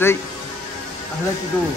mostrei.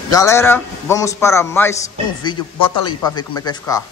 Galera, vamos para mais um vídeo. Bota ali pra ver como é que vai ficar.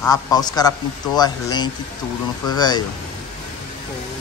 Rapaz, os caras pintou as lentes e tudo, não foi, velho?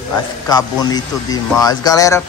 Vai ficar bonito demais. Galera,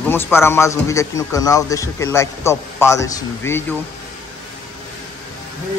vamos para mais um vídeo aqui no canal. Deixa aquele like topado nesse vídeo.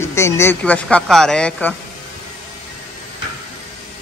E tem nego que vai ficar careca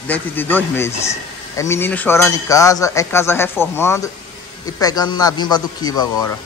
dentro de dois meses. É menino chorando em casa, é casa reformando e pegando na bimba do Kiba agora.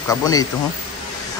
Fica bonito, hein?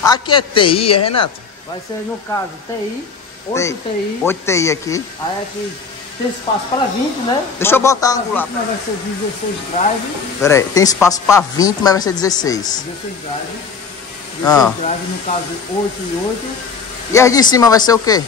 Aqui é TI, é, Renato? Vai ser, no caso, TI, 8 TI. 8 TI aqui. Aí aqui tem espaço para 20, né? Deixa eu botar angular. 20, mas vai ser 16 drive. Pera aí, tem espaço para 20, mas vai ser 16. 16 drive. 16 Ah. drive, no caso, 8 e 8. E as de cima vai ser o quê?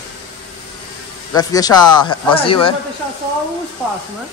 Vai deixar vazio, é? gente vai deixar só o espaço, né?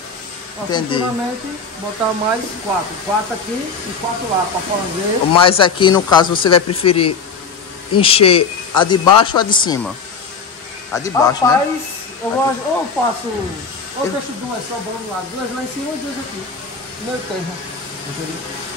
Entendi. Botar mais 4. 4 aqui e 4 lá para fazer. Mas aqui no caso você vai preferir encher a de baixo ou a de cima? A de baixo, Rapaz, né? eu gosto, ou eu faço, ou eu deixo duas sobrando lá, duas lá em cima e duas aqui. Meu termo.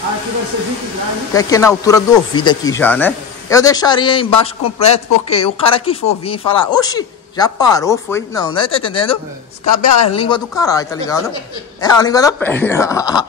Aqui vai ser 20 graus. Que aqui é na altura do ouvido aqui já, né? Eu deixaria embaixo completo, porque o cara que for vir e falar, oxi, já parou, foi? Não, né? Tá entendendo? Esse cabe é a língua do caralho, tá ligado? É a língua da perna.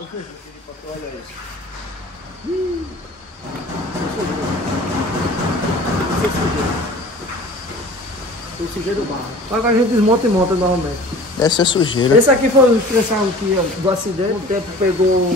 Foi sujeira do barro. Só que a gente desmonta e monta normalmente. Deve ser sujeira. Esse aqui foi o expressão que do acidente. O tempo pegou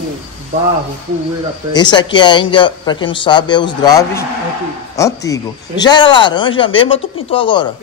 barro, poeira, pedra. Esse aqui é ainda, pra quem não sabe, é os drives Aqui. antigo. Já era laranja mesmo ou tu pintou agora?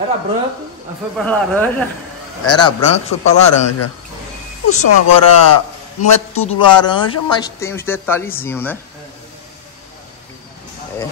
Era branco, aí foi pra laranja. Era branco, foi pra laranja. O som agora não é tudo laranja, mas tem os detalhezinhos, né? É.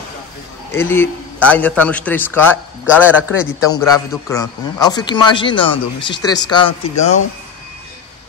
Ele ainda tá nos 3K. Galera, acredita, é um grave do cranco. hein? Aí eu fico imaginando, esses 3K antigão,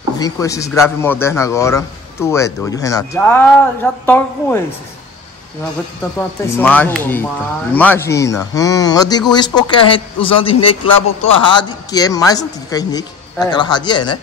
vim com esses graves modernos agora. Tu é doido, Renato. Já, já toca com esses. Não aguento tanto uma Imagina, boa, mas... imagina. Hum, eu digo isso porque a gente, usando Snake lá, botou a rádio, que é mais antiga que a Snake. É. Aquela rádio é, né?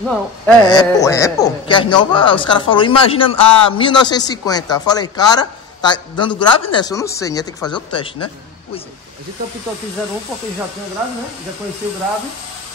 Não, É, é, pô, é, pô. Que as novas, os caras falaram, imagina a 1950. Eu falei, cara, tá dando grave nessa, eu não sei, ia ter que fazer o teste, né? Ui. A gente optou aqui 01 porque já tinha grave, né? Já conhecia o grave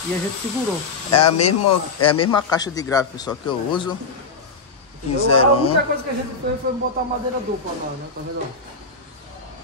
e a gente segurou. É a mesma, é a mesma caixa de grave, pessoal, que eu uso. Eu- a única 1501. coisa que a gente fez foi botar madeira dupla lá, né? Tá vendo?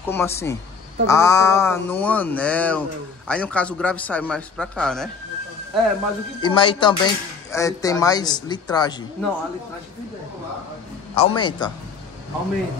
Como assim? Tá Ah, aquela- no anel. Aí no caso o grave sai mais pra cá, né? É, mas o que... E mas também é, tem mais litragem. Não, a litragem tem dentro. Aumenta. Aumenta.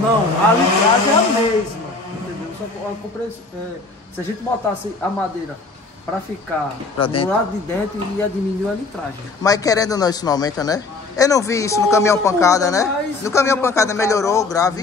Não, a litragem é a mesma. Entendeu? Só a é, se a gente botasse a madeira pra ficar Pra do dentro. lado de dentro, ia diminuir a litragem. Mas querendo ou não, isso não aumenta, né? Eu não vi isso no caminhão pancada, né? No caminhão pancada melhorou o grave.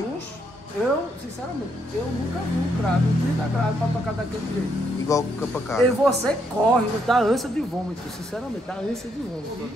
Eu, sinceramente, eu nunca vi um grave, um da grave pra tocar daquele jeito. Igual o E pancada. você corre, dá ânsia de vômito, sinceramente, dá ânsia de vômito.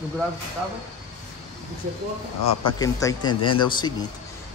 No grave que tava. Ó, pra quem não tá entendendo, é o seguinte.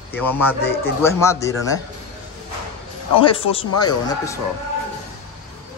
Tem uma madeira, tem duas madeiras, né? É um reforço maior, né, pessoal?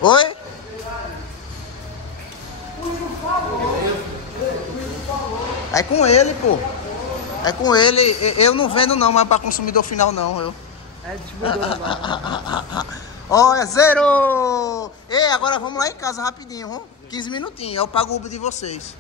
Oi? É com ele, pô. É com ele. E- Eu não vendo não, mas pra consumidor final não, eu. É distribuidor. Olha, zero! Ei, agora vamos lá em casa rapidinho, vamos? 15 minutinhos, eu pago o Uber de vocês.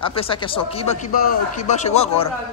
Ah, pensar que é só Kiba, Kiba, Kiba chegou agora.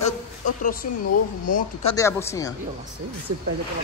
Eu, eu trouxe um novo, monte. Cadê a bolsinha? Eu não sei, você perde aquela.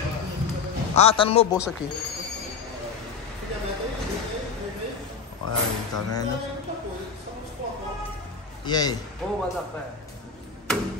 Ah, tá no meu bolso aqui. Olha aí, tá vendo? E aí? Ô, Madapé.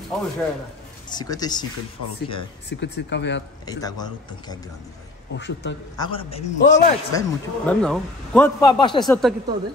Olha o Gera. 55 ele falou que é. 55 caveato. Eita, agora o tanque é grande, velho. Oxe, o tanque. Agora bebe muito. Ô, Alex! Bebe muito. Não, não. Quanto pra abastecer o tanque todo, hein?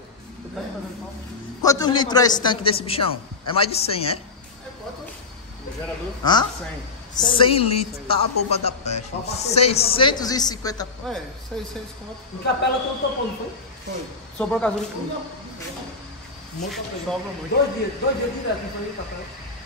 Quantos litros é esse tanque desse bichão? É mais de 100, é? É quanto? Gerador? Hã? 100. 100 litros, tá a bomba da peste. 650 É, 600 conto. Em Capela tem um topão, não foi? Foi. Sobrou gasolina. Sobra muito. Dois dias, dois dias direto, não foi?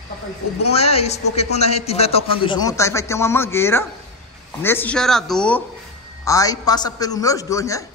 Capela O bom é isso, porque quando a gente estiver tocando junto, aí vai ter uma mangueira nesse gerador, aí passa pelos meus dois, né?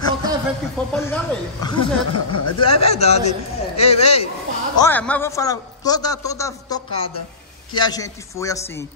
Qualquer evento que for, pode ligar nele. 200. É verdade. Ei, ei. Olha, mas eu vou falar, toda, toda tocada que a gente foi assim,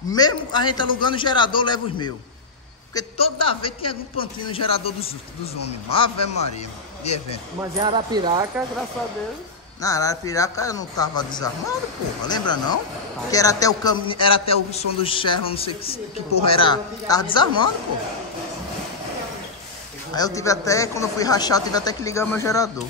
mesmo a gente alugando gerador, leva os meus. Porque toda vez tem algum pantinho no gerador dos, dos homens. Ave Maria, de evento. Mas em Arapiraca, graças a Deus. Na Arapiraca eu não tava desarmado, porra. Lembra não? Que era até o cam... era até o som do Sherman, não sei que, que porra era. Tava desarmando, porra. Aí eu tive até, quando eu fui rachar, eu tive até que ligar meu gerador.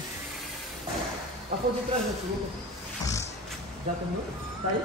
A foto de 300, Lucas. Já terminou? Tá aí?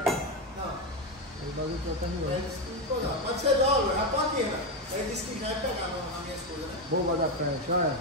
Não. O bagulho já terminou. Pode ser dólar, né? Ele disse que já ia pegar na- coisas, né? Boba da frente, olha.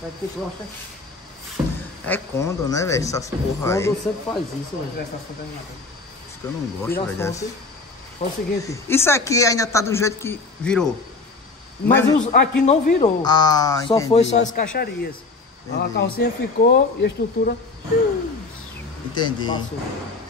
Vai que gosta. É condo, né, velho? Essas porra aí. Quando sempre faz isso, velho. Isso que eu não gosto, velho. Olha o seguinte. Isso aqui ainda tá do jeito que virou. Mas os- aqui não virou. Ah, só entendi. foi só as caixarias. A carrocinha ficou e a estrutura Entendi. passou.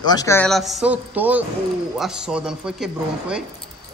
Eu acho que ela soltou o, a soda, não foi? Quebrou, não foi?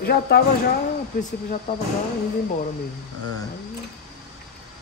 Já tava, já, a princípio já tava já indo embora mesmo. É.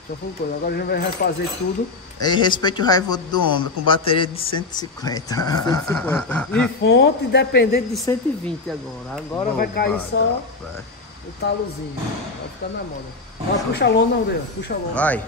Já foi coisa. Agora a gente vai refazer tudo. E respeite o raivoto do homem, com bateria de 150. 150. e fonte dependente de 120 agora. Agora vai cair só Vai. o talozinho. Vai ficar na moda. Vai, puxa a lona, Aureia. Puxa a lona. Vai.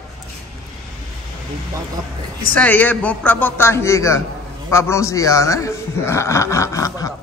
Isso aí é bom pra botar nega pra bronzear, né?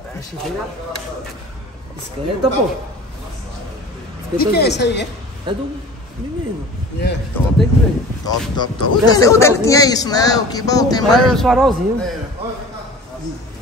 Esquenta, pô. O que, que é isso aí, hein? É do menino. É. Só tem três. top, top, top. O dele, o dele tinha isso, né? O que bom tem É mais. os farolzinhos.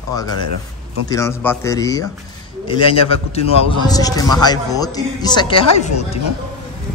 Ó, galera, estão tirando as baterias. Ele ainda vai continuar usando o sistema high volt. Isso aqui é high volt, viu?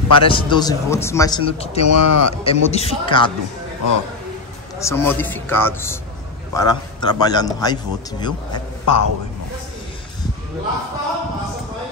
Parece 12 volts, mas sendo que tem uma é modificado, ó. São modificados para trabalhar no high volt, viu? É pau, irmão.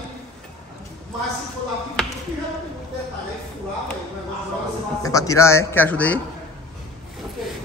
Mas se for lá que já tem um detalhe, aí furar, velho, o negócio É pra tirar, é? Quer ajuda aí?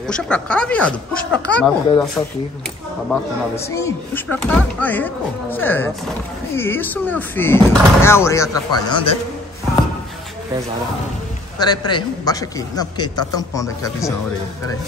Puxa pra cá, viado. Puxa pra cá, pô. pedaço aqui, tá batendo ali. Sim, puxa pra cá. Aê, pô. Certo. Isso, meu filho. É a orelha atrapalhando, é? Pesada. Peraí, peraí, baixa aqui. Não, porque tá tampando aqui a visão, a orelha. Peraí.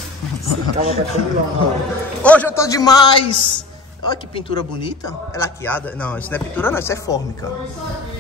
Hoje eu tô demais! Olha que pintura bonita. É laqueada? Não, isso não é pintura não, isso é fórmica.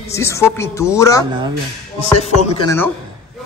Se isso for pintura, Não, viu? isso é fórmica, né não?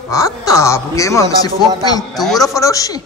Ah tá, porque, mano, se for pintura, eu falei, oxi.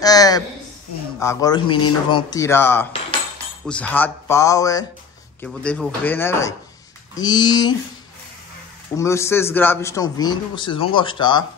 É, agora os meninos vão tirar os hard power, que eu vou devolver, né, velho? E os meus seis graves estão vindo, vocês vão gostar.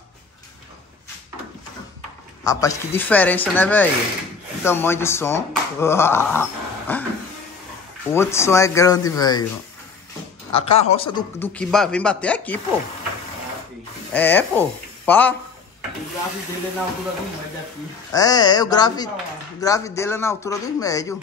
Rapaz, que diferença, né, velho? Tamanho de som. O outro som é grande, velho. A carroça do, do que vem bater aqui, pô. É, pô. Pá. O grave dele é na altura do médio aqui. É, é, o grave, o grave dele é na altura dos médios.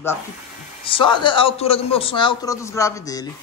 Daqui- Só a altura do meu som é a altura dos graves dele.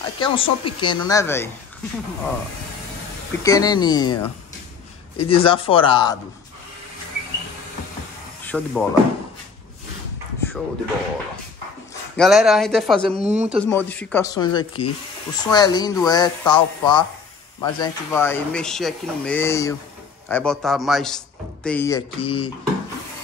Aqui é um som pequeno, né, velho? Ó, Pequenininho. E desaforado. Show de bola. Show de bola. Galera, a gente vai fazer muitas modificações aqui. O som é lindo, é tal, pá. Mas a gente vai mexer aqui no meio. Aí botar mais TI aqui.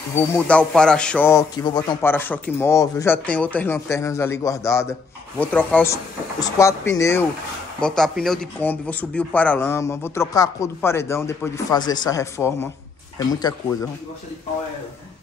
Vou mudar o para-choque. Vou botar um para-choque móvel. Já tem outras lanternas ali guardadas. Vou trocar os, os quatro pneus. Botar pneu de Kombi. Vou subir o paralama. Vou trocar a cor do paredão depois de fazer essa reforma. É muita coisa. viu? gosta de pau é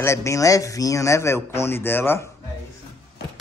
ela. É bem levinha, né, velho? O cone dela. É isso.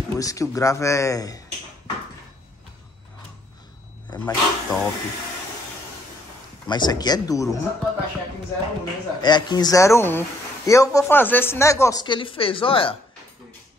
Por isso que o grave é. É mais top. Mas isso aqui é duro, viu? tua caixa aqui em 01, né, Zé? É aqui em 01. E eu vou fazer esse negócio que ele fez, olha.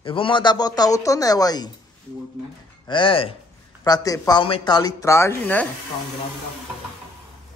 Eu vou mandar botar outro anel aí. O outro, né? É. Pra, ter, pra aumentar a litragem, né? Ficar um grave da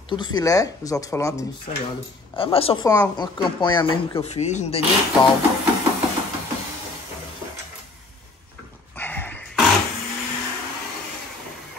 Tudo filé, os alto-falantes. sossegado. É, mas só foi uma, uma campanha mesmo que eu fiz, não dei nem pau.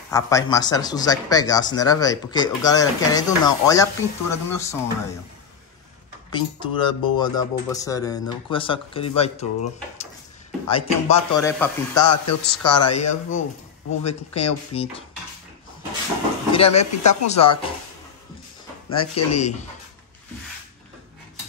Rapaz, Marcelo, se o Zé que pegasse, né, velho? Porque, galera, querendo ou não, olha a pintura do meu som, velho. Pintura boa da boba serena. Vou conversar com aquele baitolo. Aí tem um Batoré pra pintar, tem outros caras aí, eu vou, vou ver com quem eu pinto. Eu queria mesmo pintar com o Zac. Né, aquele...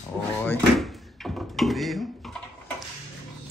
Oi. Viu?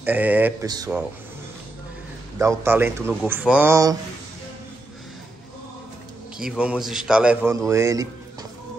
É, pessoal. Dá o talento no golfão. Que vamos estar levando ele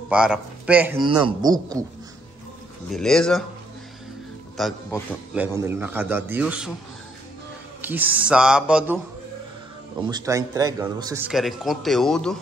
para Pernambuco. Beleza? Tá botando, levando ele na casa da Dilson. Que sábado vamos estar entregando. Vocês querem conteúdo?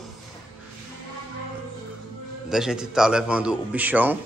Da gente tá levando o bichão.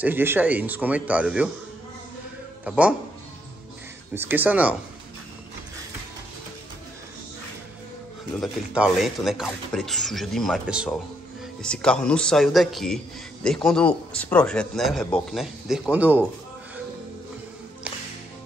Vocês deixam aí nos comentários, viu? Tá bom? Não esqueça não. Dando aquele talento, né? Carro preto suja demais, pessoal. Esse carro não saiu daqui desde quando... Esse projeto, né? O reboque, né? Desde quando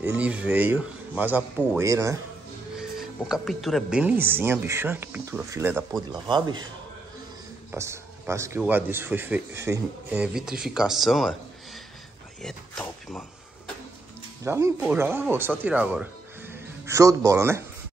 ele veio. Mas a poeira, né? Pô, a pintura é bem lisinha, bicho. Que pintura filé da porra de lavar, bicho. Parece, parece que o Adilson foi fez é, vitrificação, ó. Aí é top, mano. Já limpou, já lavou. Só tirar agora. Show de bola, né?